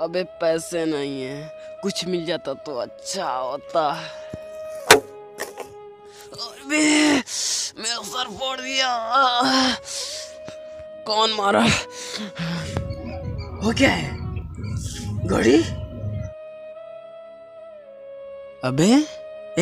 अबे पैसे नहीं है। कुछ मिल जाता तो अच्छा होता। अबे मेरा सर फोड़ दिया। कौन मारा? वो क्या है। घड़ी? अबे,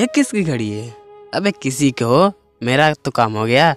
ये किसकी घड़ी है? अबे, किसी को मेरा तो काम हो गया।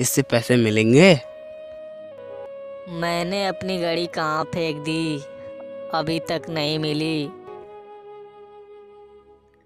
इससे पैसे मिलेंगे। मैंने अपनी घड़ी कहाँ फेंक दी? अभी तक नहीं मिली।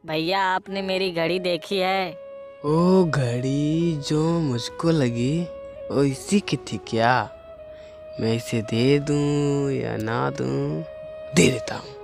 भैया, आपने मेरी घड़ी देखी है? ओ घड़ी जो मुझको लगी वो इसी की थी क्या? मैं इसे दे दूँ या ना दूँ? दे देता हूँ।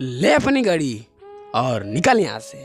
ले अपनी घड़ी और निकल यहाँ से।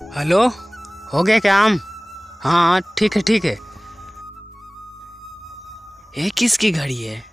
हेलो, हो गया काम हाँ ठीक है ठीक है। ये किसकी घड़ी है?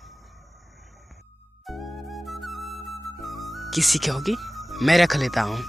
किसी की होगी? मैं रख लेता हूँ।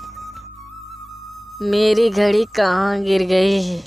मेरी घड़ी कहाँ गिर गई?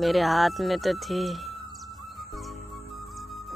मेरे हाथ में तो थी।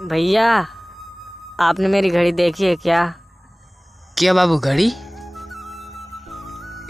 भैया आपने मेरी घड़ी देखी है क्या? क्या बाबू घड़ी?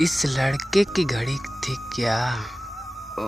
इस लड़के की घड़ी थी क्या? ओ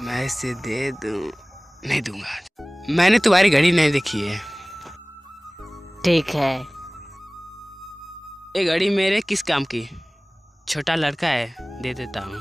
मैं इसे दे दूँ? नहीं दूँगा। मैंने तुम्हारी घड़ी नहीं देखी है। ठीक है। ये घड़ी मेरे किस काम की? छोटा लड़का है दे देता हूँ।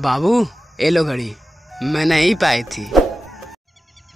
बाबू ये लो घड़ी। मैं नहीं पाई थी।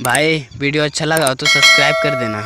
भाई वीडियो अच्छा लगा हो तो सब्सक्राइब कर देना।